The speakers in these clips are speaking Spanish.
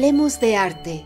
Hablemos de arte.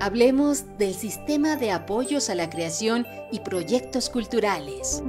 Hablemos del sistema de apoyos a la creación y proyectos culturales.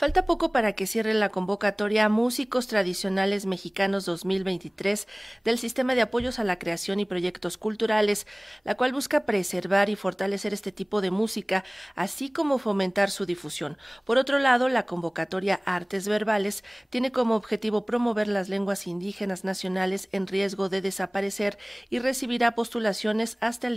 Falta poco para que cierre la convocatoria Músicos Tradicionales Mexicanos 2023 del Sistema de Apoyos a la Creación y Proyectos Culturales, la cual busca preservar y fortalecer este tipo de música, así como fomentar su difusión. Por otro lado, la convocatoria Artes Verbales tiene como objetivo promover las lenguas indígenas nacionales en riesgo de desaparecer y recibirá postulaciones hasta el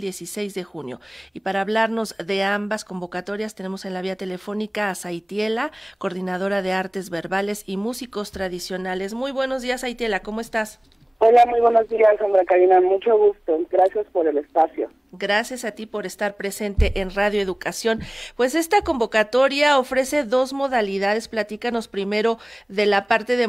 16 de junio. Y para hablarnos de ambas convocatorias tenemos en la vía telefónica a Saitiela, coordinadora de artes verbales y músicos tradicionales. Muy buenos días, Aitela, ¿cómo estás? Hola, muy buenos días, Sandra Karina. Mucho gusto. Gracias por el espacio. Gracias a ti por estar presente en Radio Educación. Pues esta convocatoria ofrece dos modalidades. Platícanos primero de la parte de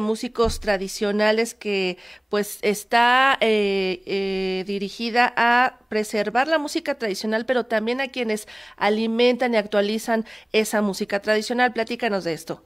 músicos tradicionales que pues está eh, eh, dirigida a preservar la música tradicional, pero también a quienes alimentan y actualizan esa música tradicional. Platícanos de esto.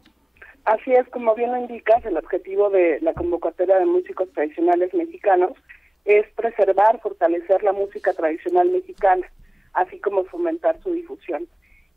Así es, como bien lo indicas, el objetivo de la convocatoria de músicos tradicionales mexicanos es preservar, fortalecer la música tradicional mexicana, así como fomentar su difusión.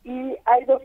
Y hay dos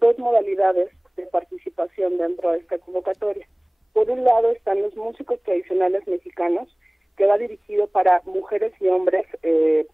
dos modalidades de participación dentro de esta convocatoria. Por un lado están los músicos tradicionales mexicanos, que va dirigido para mujeres y hombres eh,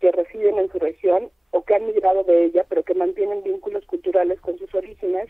que residen en su región o que han migrado de ella, pero que mantienen vínculos culturales con sus orígenes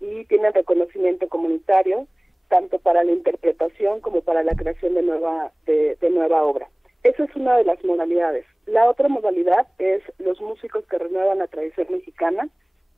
y tienen reconocimiento comunitario, tanto para la interpretación como para la creación de nueva, de, nueva obra. Esa es una de La otra modalidad es los músicos que renuevan la tradición mexicana,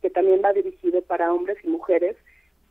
que también va dirigido para hombres y mujeres,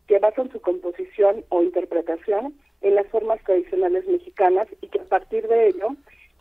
que basan su composición o interpretación en las formas tradicionales mexicanas y que a partir de ello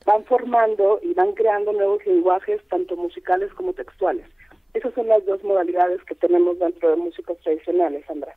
van formando y van creando nuevos lenguajes, tanto musicales como textuales. Esas son las dos modalidades que tenemos dentro de músicos tradicionales, Sandra.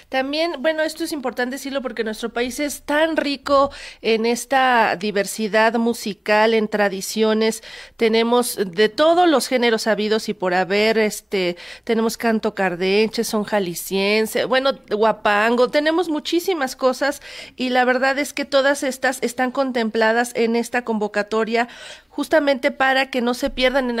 También, bueno, esto es importante decirlo porque nuestro país es tan rico en esta diversidad musical, en tradiciones. Tenemos de todos los géneros habidos y por haber, este, tenemos canto cardenche, son jalisciense, bueno, guapango, tenemos muchísimas cosas y la verdad es que todas estas están contempladas en esta convocatoria justamente para que no se pierdan. En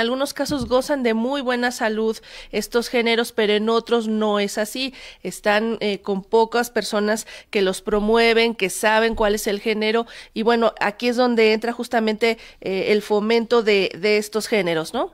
algunos casos gozan de muy buena salud estos géneros, pero en otros no es así. Están eh, con pocas personas que los promueven, que saben cuál es el género. Y bueno, aquí es donde entra justamente eh, el fomento de, de estos géneros, ¿no?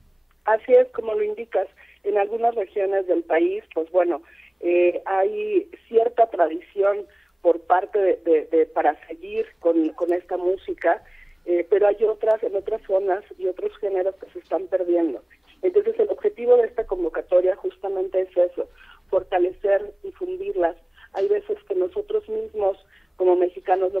Así es, como lo indicas. En algunas regiones del país, pues bueno, eh, hay cierta tradición por parte de, para seguir con, con esta música eh, pero hay otras en otras zonas y otros géneros que se están perdiendo. Entonces el objetivo de esta convocatoria justamente es eso, fortalecer, difundirlas. Hay veces que nosotros mismos como mexicanos no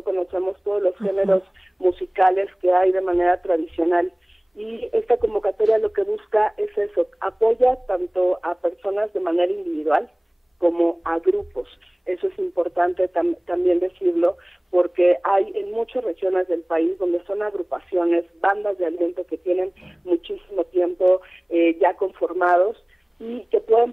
conocemos todos los géneros musicales que hay de manera tradicional y esta convocatoria lo que busca es eso, apoya tanto a personas de manera individual como a grupos. Eso es importante también decirlo, porque hay en muchas regiones del país donde son agrupaciones, bandas de aliento que tienen muchísimo tiempo eh, ya conformados y que pueden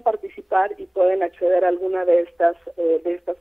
participar y pueden acceder a alguna de estas eh, de estas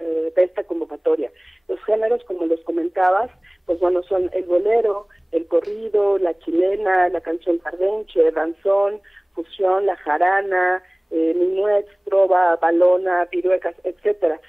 eh, de esta convocatoria. Los géneros, como los comentabas, pues bueno, son el bolero, el corrido, la chilena, la canción cardenche, danzón, fusión, la jarana, eh, minuets, trova, balona, piruecas, etcétera.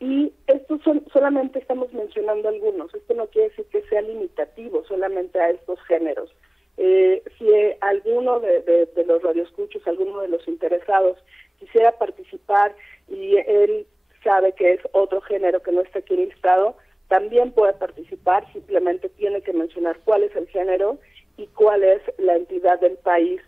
Y estos son, solamente estamos mencionando algunos, esto no quiere decir que sea limitativo solamente a estos géneros. Eh, si alguno de, de, los radioescuchos, alguno de los interesados quisiera participar y él sabe que es otro género que no está aquí listado, también puede participar, simplemente tiene que mencionar cuál es el género y cuál es la entidad del país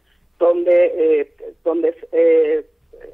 donde, eh, donde eh,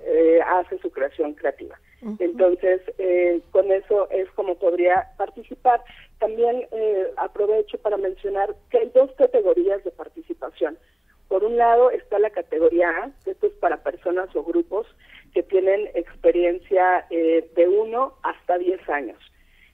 eh, hace su creación creativa. Entonces, eh, con eso es como podría participar. También eh, aprovecho para mencionar que hay dos categorías de participación. Por un lado está la categoría A, que esto es para personas o grupos que tienen experiencia eh, de uno hasta 10 años.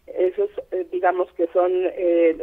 Esos, digamos que son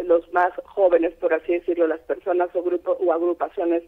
los más jóvenes, por así decirlo, las personas o grupos o agrupaciones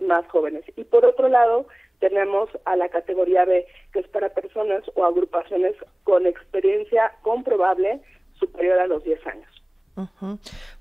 más jóvenes. Y por otro lado, tenemos a la categoría B, que es para personas o agrupaciones con experiencia comprobable superior a los 10 años.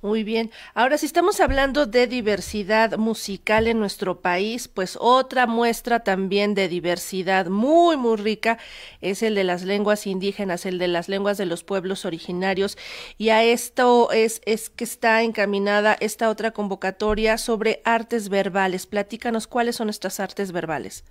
Muy bien. Ahora, si estamos hablando de diversidad musical en nuestro país, pues otra muestra también de diversidad muy, muy rica es el de las lenguas indígenas, el de las lenguas de los pueblos originarios. Y a esto es, es que está encaminada esta otra convocatoria sobre artes verbales. Platícanos cuáles son estas artes verbales.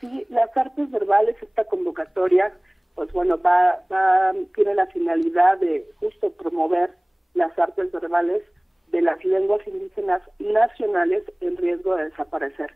Sí, las artes verbales, esta convocatoria, pues bueno, va, va, tiene la finalidad de justo promover de las lenguas indígenas nacionales en riesgo de desaparecer.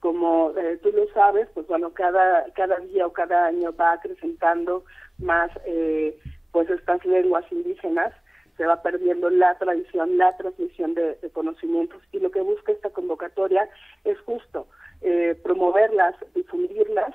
Como eh, tú lo sabes, pues bueno, cada, cada día o cada año va acrecentando más eh, pues estas lenguas indígenas, se va perdiendo la tradición, la transmisión de, conocimientos y lo que busca esta convocatoria es justo eh, promoverlas, difundirlas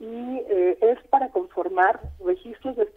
y es para conformar registros de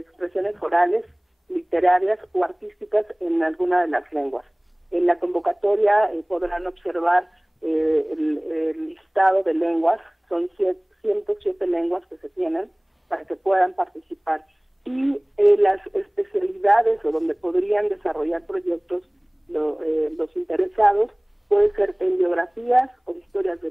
expresiones orales literarias o artísticas en alguna de las lenguas. En la convocatoria eh, podrán observar eh, el, listado de lenguas, son 107 lenguas que se tienen para que puedan participar. Y eh, las especialidades o donde podrían desarrollar proyectos los interesados puede ser en biografías o historias de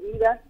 vida,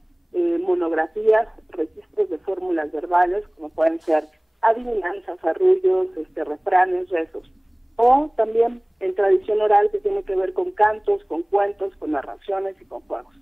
monografías, registros de fórmulas verbales, como pueden ser adivinanzas, arrullos, este, refranes, rezos. O también en tradición oral que tiene que ver con cantos, con cuentos, con narraciones y con juegos.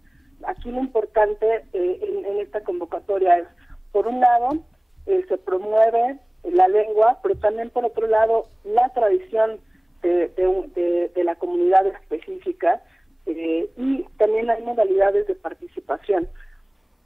Aquí lo importante eh, en, esta convocatoria es, por un lado, eh, se promueve la lengua, pero también por otro lado la tradición de, la comunidad específica eh, y también hay modalidades de participación.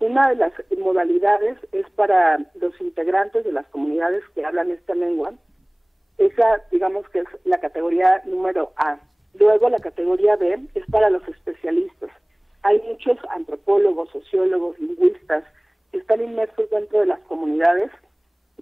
Una de las modalidades es para los integrantes de las comunidades que hablan esta lengua. Esa, digamos que es la categoría número A. Luego la categoría B es para los especialistas. Hay muchos antropólogos, sociólogos, lingüistas que están inmersos dentro de las comunidades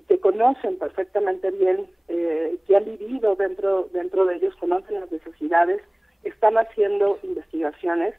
que conocen perfectamente bien, eh, que han vivido dentro, dentro de ellos, conocen las necesidades, están haciendo investigaciones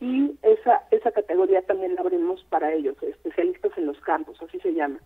y esa, esa categoría también la abrimos para ellos, especialistas en los campos, así se llama.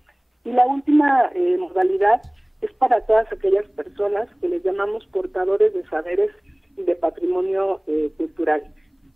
Y la última eh, modalidad es para todas aquellas personas que les llamamos portadores de saberes y de patrimonio eh, cultural.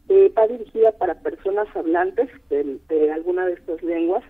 Eh, va dirigida para personas hablantes de, de alguna de estas lenguas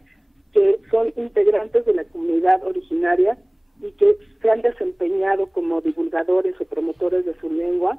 que son integrantes de la comunidad originaria y que se han desempeñado como divulgadores o promotores de su lengua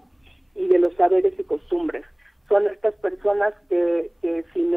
y de los saberes y costumbres son estas personas que, sin,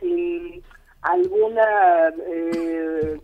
sin alguna, eh,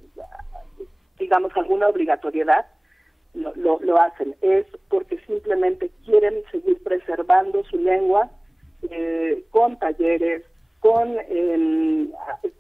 digamos, alguna obligatoriedad, lo, lo, hacen. Es porque simplemente quieren seguir preservando su lengua eh, con talleres, con,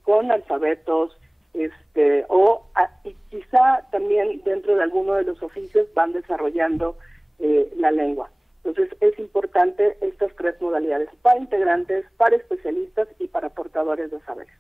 con alfabetos, este, o y quizá también dentro de alguno de los oficios van desarrollando eh, la lengua. Entonces es importante estas tres modalidades, para integrantes, para especialistas y para portadores de saberes.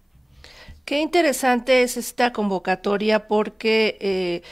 Qué interesante es esta convocatoria porque eh,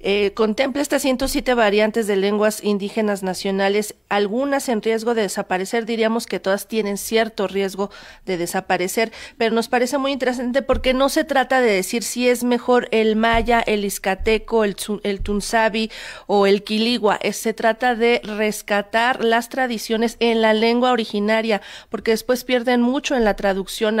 eh, contempla estas 107 variantes de lenguas indígenas nacionales, algunas en riesgo de desaparecer, diríamos que todas tienen cierto riesgo de desaparecer, pero nos parece muy interesante porque no se trata de decir si es mejor el maya, el izcateco, el, el tunzabi o el quiligua, se trata de rescatar las tradiciones en la lengua originaria, porque después pierden mucho en la traducción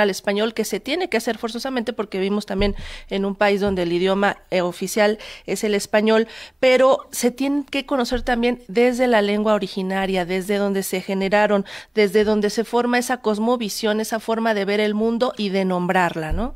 al español que se tiene que hacer forzosamente porque vivimos también en un país donde el idioma eh, oficial es el español español, pero se tienen que conocer también desde la lengua originaria, desde donde se generaron, desde donde se forma esa cosmovisión, esa forma de ver el mundo y de nombrarla, ¿no?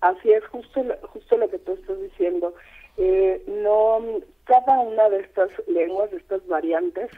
Así es, justo, justo lo que tú estás diciendo. Eh, no, cada una de estas lenguas, de estas variantes,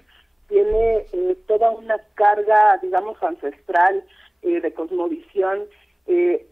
tiene eh, toda una carga, digamos, ancestral eh, de cosmovisión.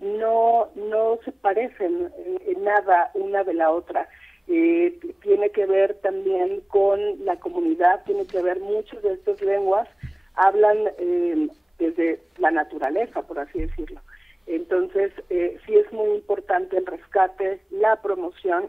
no, no se parecen en nada una de la otra. Eh, tiene que ver también con la comunidad, tiene que ver muchas de estas lenguas hablan eh, desde la naturaleza, por así decirlo. Entonces, eh, sí es muy importante el rescate, la promoción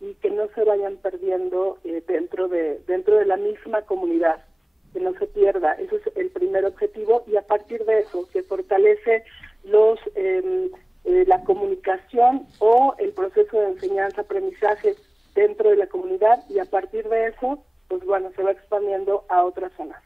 y que no se vayan perdiendo eh, dentro de dentro de la misma comunidad, que no se pierda. Ese es el primer objetivo y a partir de eso se fortalece los proceso de enseñanza-aprendizaje dentro de la comunidad y a partir de eso, pues bueno, se va expandiendo a otras zonas.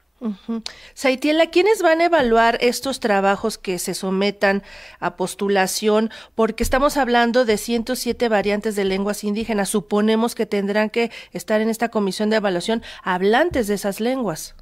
Saitiela, ¿quiénes van a evaluar estos trabajos que se sometan a postulación? Porque estamos hablando de 107 variantes de lenguas indígenas. Suponemos que tendrán que estar en esta comisión de evaluación hablantes de esas lenguas.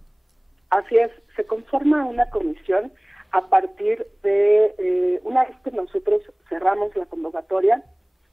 Así es, se conforma una comisión a partir de, eh, una vez que nosotros cerramos la convocatoria,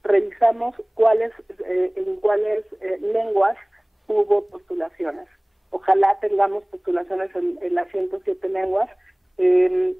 revisamos cuáles, eh, en cuáles eh, lenguas hubo postulaciones Ojalá tengamos postulaciones en, las 107 lenguas, em,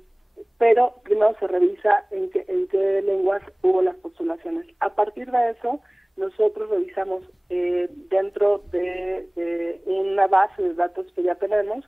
pero primero se revisa en, qué, en qué lenguas hubo las postulaciones. A partir de eso, nosotros revisamos eh, dentro de, una base de datos que ya tenemos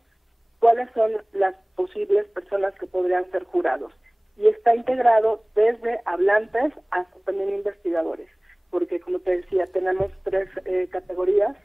cuáles son las posibles personas que podrían ser jurados. Y está integrado desde hablantes hasta también investigadores porque como te decía, tenemos tres eh, categorías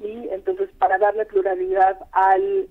y entonces para darle pluralidad al,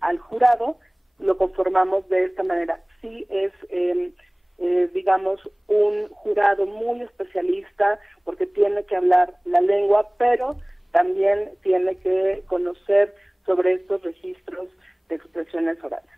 al jurado, lo conformamos de esta manera. Sí es, em, eh, digamos, un jurado muy especialista porque tiene que hablar la lengua, pero también tiene que conocer sobre estos registros de expresiones orales.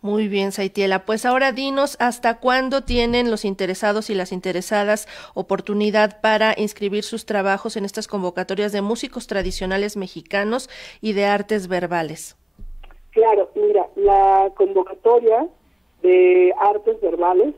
Muy bien, Saitiela. Pues ahora dinos hasta cuándo tienen los interesados y las interesadas oportunidad para inscribir sus trabajos en estas convocatorias de músicos tradicionales mexicanos y de artes verbales. Claro, mira, la convocatoria de artes verbales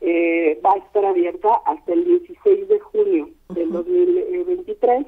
eh, va a estar abierta hasta el 16 de junio del 2023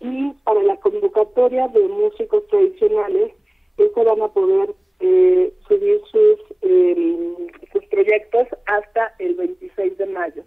y para la convocatoria de músicos tradicionales, eso van a poder eh, subir sus, em, sus proyectos hasta el 26 de mayo.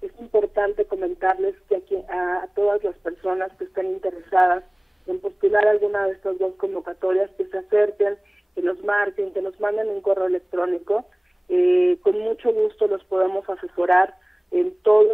Es importante comentarles que aquí a, todas las personas que estén interesadas en postular alguna de estas dos convocatorias, que se acerquen, que nos marquen, que nos manden un correo electrónico. Eh, con mucho gusto los podemos asesorar en todo,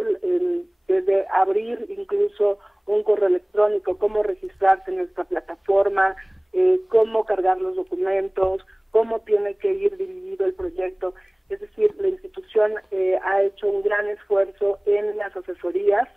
desde abrir incluso un correo electrónico, cómo registrarse en nuestra plataforma, eh, cómo cargar los documentos, cómo tiene que ir dividido el proyecto. Es decir, la institución eh, ha hecho un gran esfuerzo en las asesorías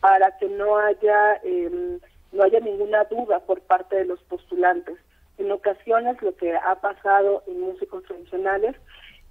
para que no haya em, no haya ninguna duda por parte de los postulantes. En ocasiones lo que ha pasado en músicos tradicionales,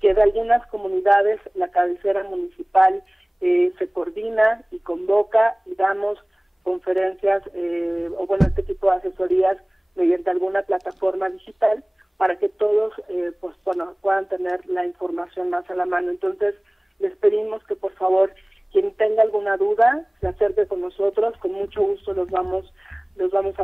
que de algunas comunidades la cabecera municipal eh, se coordina y convoca y damos conferencias eh, o bueno este tipo de asesorías mediante alguna plataforma digital para que todos eh, pues bueno puedan tener la información más a la mano. Entonces les pedimos que por favor quien tenga alguna duda se acerque con nosotros. Con mucho gusto los vamos los vamos a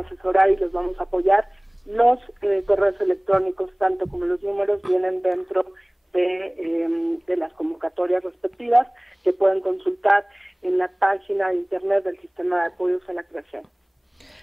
asesorar y los vamos a apoyar los eh, correos electrónicos tanto como los números vienen dentro de, em, de las convocatorias respectivas que pueden consultar en la página de internet del sistema de apoyos a la creación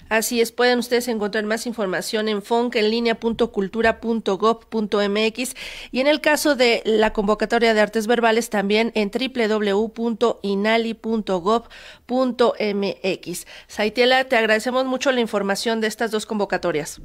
Así es, pueden ustedes encontrar más información en fonkenlinea.cultura.gov.mx y en el caso de la convocatoria de artes verbales también en www.inali.gov.mx. Saitela, te agradecemos mucho la información de estas dos convocatorias.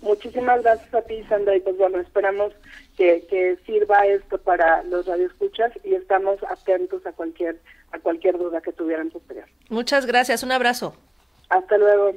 Muchísimas gracias a ti, Sandra, y pues bueno, esperamos que, que sirva esto para los radioescuchas y estamos atentos a cualquier a cualquier duda que tuvieran superior. Muchas gracias, un abrazo. Hasta luego.